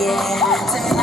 yeah.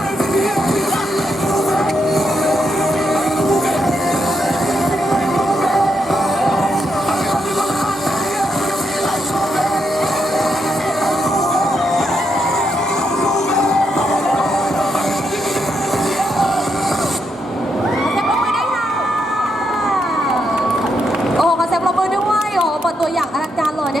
ตัวอย่างอลังการเลยนะคะ